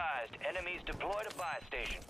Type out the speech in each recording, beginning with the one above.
advised, enemies deployed a buy station.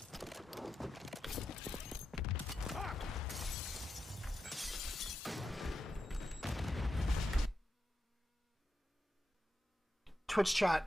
Twitch chat.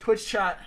Twitch chat.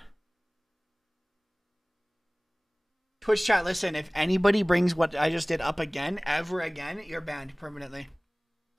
Twitch chat, listen, if anybody brings what I just did up again, ever again, you're banned permanently.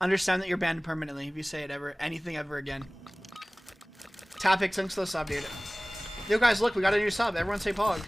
Understand that you're banned permanently if you say it ever, anything ever again. Topic, thanks for the sub, dude. Yo, guys, look, we got a new sub. Everyone say pog.